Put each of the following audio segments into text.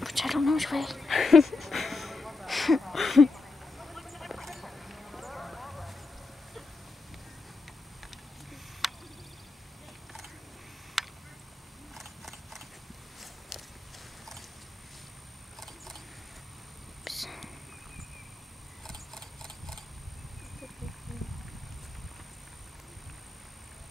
Which I don't know which way.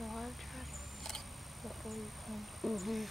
Lot of traffic before you come. Mm-hmm.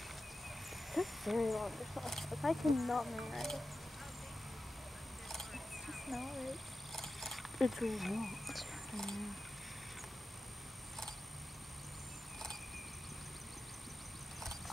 That's very long. If I cannot manage it. It's just not right. It's a lot.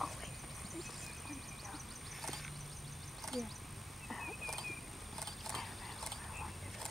Oh wait, this is one down. Yeah. Uh, I don't know how long this is.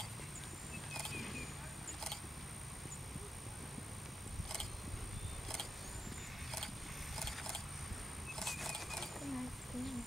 It's a nice thing.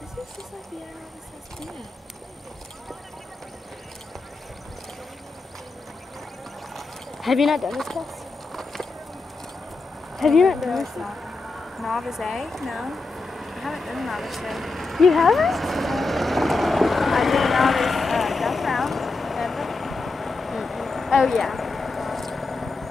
This is just like the area this has been. Have you not done this class? Have you not done this? Novice A? No. I haven't done novice A. You haven't? I did novice uh, jump round. Remember? Oh yeah.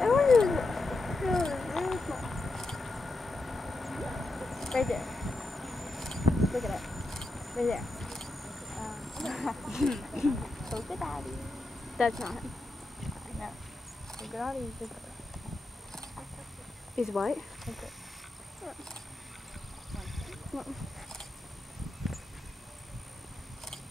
That one is really, really small. Right there. Look at it. Right there. Um, Polka Daddy. That's not him. No. Polka Daddy is the He's white.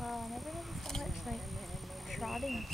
Wow, I never noticed so much like trotting.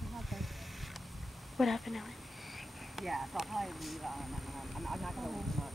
What happened? What happened, Ellen? Yeah, so I'll probably leave on. Um, I'm, I'm not going to leave tomorrow.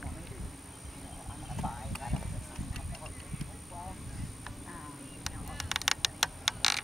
I'm going to buy that. Well.